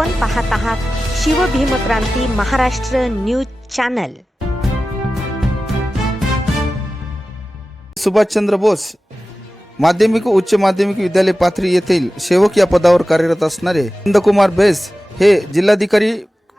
आपण पाहत आहात शिवभीमक्रांती महाराष्ट्र न्यूज चॅनल. सुभाषचंद्र बोस माध्यमिक व उच्च माध्यमिक विद्यालय पाथरी येथील सेवक या पदावर कार्यरत असणारे नंदकुमार बेस हे जिल्हाधिकारी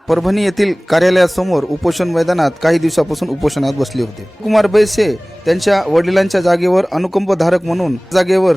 परभणी येथील कार्यालयासमोर उपोषण मैदानात काही दिवसापासून उपोषणात बसले होते. कुमार बैसे त्यांच्या वडिलांच्या जागेवर अनुकंपधारक म्हणून जागेवर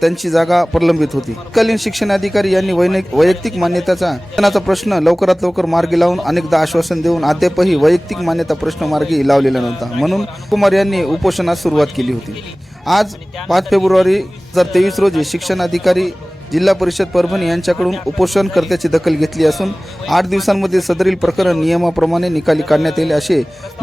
त्यांची जागा प्रलंबित होती. तत्कालीन शिक्षण अधिकारी यांनी वैनिक- वैयक्तिक मान्यताचा प्रश्न लवकरात लवकर मार्गी लावून अनेकदा आश्वासन देऊन अद्यापही वैयक्तिक मान्यता प्रश्न मार्गी लावलेला नव्हता. म्हणून कुमार यांनी उपोषणास सुरुवात केली होती. आज पाच फेब्रुवारी हजार तेवीस रोजी शिक्षण अधिकारी जिल्हा परिषद परभणी यांच्याकडून उपोषणकर्त्याची दखल घेतली असून आठ दिवसांमध्ये सदरील प्रकरण नियमाप्रमाणे निकाली काढण्यात येईल असे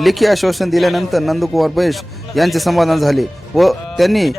लेखी आश्वासन दिल्यानंतर नंदकुमार बैश यांचे समाधान झाले व त्यांनी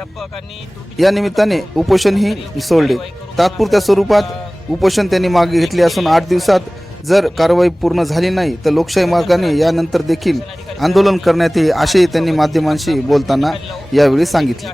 या निमित्ताने उपोषणही सोडले. तात्पुरत्या स्वरूपात उपोषण त्यांनी मागे घेतले असून आठ दिवसात जर कारवाई पूर्ण झाली नाही तर लोकशाही मार्गाने यानंतर देखील आंदोलन करण्यात येईल असेही त्यांनी माध्यमांशी बोलताना यावेळी सांगितले.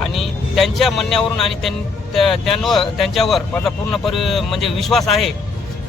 आणि त्यांच्या म्हणण्यावरून आणि त्यां- त्या- त्यांवर त्यांच्यावर माझा पूर्ण परि म्हणजे विश्वास आहे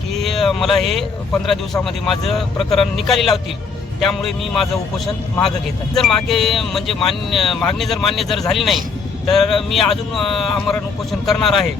की मला हे पंधरा दिवसामध्ये माझं प्रकरण निकाली लावतील. त्यामुळे मी माझं उपोषण मागं घेत जर मागे म्हणजे मान्य मागणी जर मान्य जर झाली नाही तर मी अजून आमरण उपोषण करणार आहे.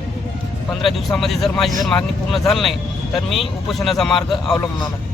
पंधरा दिवसामध्ये जर माझी जर मागणी पूर्ण झाली नाही तर मी उपोषणाचा मार्ग अवलंबणार आहे.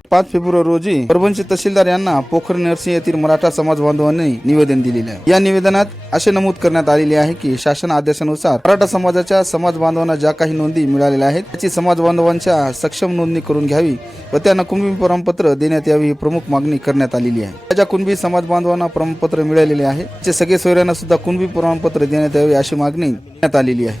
पाच फेब्रुवारी रोजी परभणचे तहसीलदार यांना पोखर नरसिंह येथील मराठा समाज बांधवांनी निवेदन दिलेले आहे. या निवेदनात असे नमूद करण्यात आलेले आहे की शासन आदेशानुसार मराठा समाजाच्या समाज बांधवांना ज्या काही नोंदी मिळालेल्या आहेत त्याची समाज बांधवांच्या सक्षम नोंदणी करून घ्यावी व त्यांना कुणबी प्रमाणपत्र देण्यात यावी ही प्रमुख मागणी करण्यात आलेली आहे. ज्या कुणबी समाज बांधवांना प्रमाणपत्र मिळालेले आहे त्याचे सगळे सोयऱ्यांना सुद्धा कुणबी प्रमाणपत्र देण्यात यावे अशी मागणी करण्यात आलेली आहे.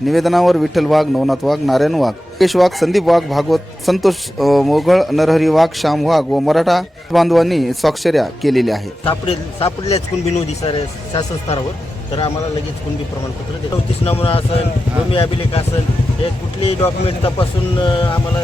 निवेदनावर विठ्ठल वाघ नवनाथ वाघ नारायण वाघ मुकेश वाघ संदीप वाघ भागवत संतोष अ, मोघळ नरहरी वाघ श्याम वाघ व मराठा बांधवांनी स्वाक्षऱ्या केलेल्या आहेत. सापडेल सापडल्याच कुणबी नोंदी सर शासन स्तरावर तर आम्हाला लगेच कुणबी प्रमाणपत्र देतो चौतीस नमुना असेल भूमी अभिलेख असेल हे कुठलेही डॉक्युमेंट तपासून आम्हाला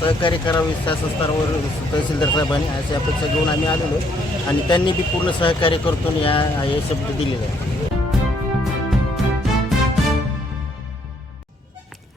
सहकार्य करावे शासन स्तरावर तहसीलदार साहेबांनी अशी अपेक्षा घेऊन आम्ही आलेलो. आणि त्यांनी बी पूर्ण सहकार्य करतो या हे शब्द दिलेले आहे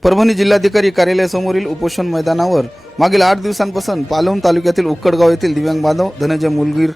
परभणी जिल्हाधिकारी कार्यालयासमोरील उपोषण मैदानावर मागील आठ दिवसांपासून पालवण तालुक्यातील उक्कडगाव येथील दिव्यांग बांधव धनंजय मुलगीर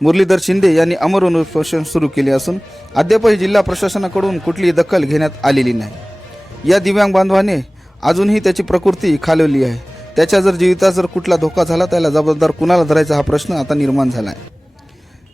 मुरलीधर शिंदे यांनी अमर उपोषण सुरू केले असून अद्यापही जिल्हा प्रशासनाकडून कुठलीही दखल घेण्यात आलेली नाही. या दिव्यांग बांधवाने अजूनही त्याची प्रकृती खालवली आहे. त्याच्या जर जीविता जर कुठला धोका झाला त्याला जबाबदार कुणाला धरायचा हा प्रश्न आता निर्माण झाला आहे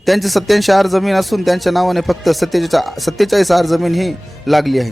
त्यांची सत्याऐंशी आर जमीन असून त्यांच्या नावाने फक्त सत्तेचाळीस सत्तेचाळीस आर जमीन ही लागली आहे.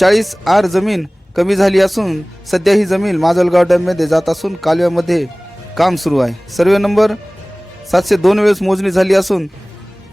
चाळीस आर जमीन कमी झाली असून सध्या ही जमीन माजलगाव डॅममध्ये जात असून कालव्यामध्ये काम सुरू आहे. सर्वे नंबर सातशे दोन वेळेस मोजणी झाली असून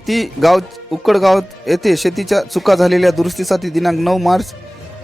ती गाव उक्कड गाव येथे शेतीच्या चुका झालेल्या दुरुस्तीसाठी दिनांक नऊ मार्च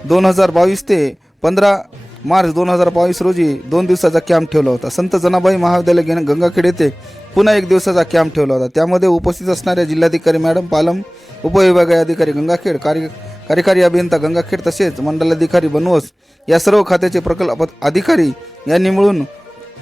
दोन हजार बावीस ते पंधरा मार्च दोन हजार बावीस रोजी दोन दिवसाचा कॅम्प ठेवला होता. संत जनाबाई महाविद्यालय गेन- गंगाखेड येथे पुन्हा एक दिवसाचा कॅम्प ठेवला होता. त्यामध्ये उपस्थित असणाऱ्या जिल्हाधिकारी मॅडम पालम उपविभागीय अधिकारी गंगाखेड कार्य कार्यकारी अभियंता गंगाखेड तसेच मंडलाधिकारी बनवस या सर्व खात्याचे प्रकल्प अधिकारी यांनी मिळून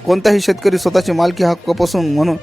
कोणताही शेतकरी स्वतःची मालकी हक्कापासून म्हणून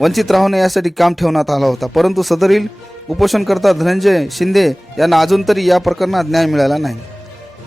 वंचित राहू नये यासाठी काम ठेवण्यात आला होता. परंतु सदरील उपोषणकर्ता धनंजय शिंदे यांना अजून तरी या प्रकरणात न्याय मिळाला नाही.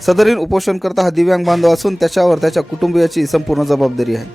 सदरील उपोषणकर्ता हा दिव्यांग बांधव असून त्याच्यावर त्याच्या कुटुंबियाची संपूर्ण जबाबदारी आहे.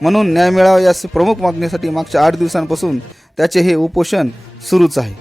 म्हणून न्याय मिळावा या प्रमुख मागणीसाठी मागच्या आठ दिवसांपासून त्याचे हे उपोषण सुरूच आहे.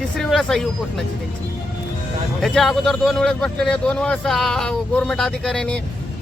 तिसरी वेळा उपोषणाची त्यांची. ह्याच्या अगोदर दोन वेळेस बसलेले दोन वेळेस गव्हर्नमेंट अधिकाऱ्यांनी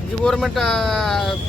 जी गव्हर्नमेंट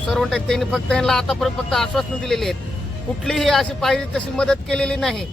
सर्वंट आहेत त्यांनी फक्त यांना आतापर्यंत फक्त आश्वासन दिलेली आहेत. कुठलीही अशी पाहिजे तशी मदत केलेली नाही.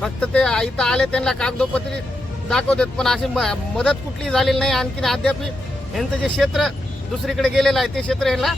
फक्त ते इथं आले त्यांना कागदोपत्री दाखवतात पण अशी म- मदत कुठली झालेली नाही. आणखीन अद्याप यांचं जे क्षेत्र दुसरीकडे गेलेलं आहे ते क्षेत्र यांना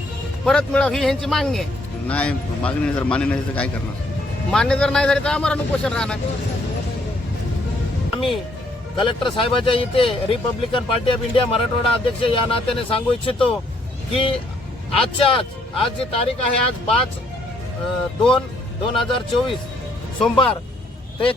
परत मिळावं ही यांची मागणी आहे. नाही मागणी जर मान्य नाही तर काय करणार? मान्य जर नाही झाली तर आम्हाला उपोषण राहणार. आम्ही कलेक्टर साहेबाच्या इथे republican party of India Marathwada अध्यक्ष या नात्याने सांगू इच्छितो की आजच्या आज आज जी तारीख आहे आज पाच दोन दोन हजार चोवीस सोमवार ते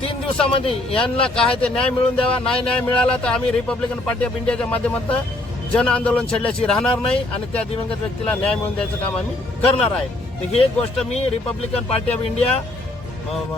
तीन दिवसामध्ये यांना काय ते न्याय मिळून द्यावा नाही न्याय मिळाला तर आम्ही रिपब्लिकन पार्टी ऑफ इंडियाच्या माध्यमातून जन आंदोलन छेडल्याची राहणार नाही आणि त्या दिवंगत व्यक्तीला न्याय मिळवून द्यायचं काम आम्ही करणार आहे. तर ही एक गोष्ट मी रिपब्लिकन पार्टी ऑफ इंडिया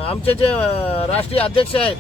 आमचे जे राष्ट्रीय अध्यक्ष आहेत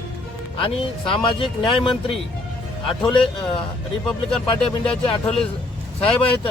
आणि सामाजिक न्याय मंत्री आठवले रिपब्लिकन पार्टी ऑफ इंडियाचे आठवले साहेब आहेत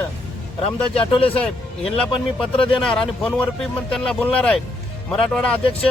रामदासजी आठवले साहेब. यांना पण मी पत्र देणार आणि फोनवर पण त्यांना बोलणार आहे. मराठवाडा अध्यक्ष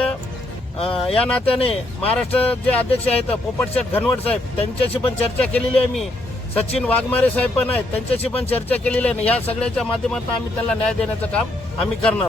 या नात्याने महाराष्ट्र जे अध्यक्ष आहेत पोपटशेठ घनवट साहेब त्यांच्याशी पण चर्चा केलेली आहे मी. सचिन वाघमारे साहेब पण आहेत त्यांच्याशी पण चर्चा केलेली आहे. या सगळ्याच्या माध्यमातून आम्ही त्यांना न्याय देण्याचं काम आम्ही करणार.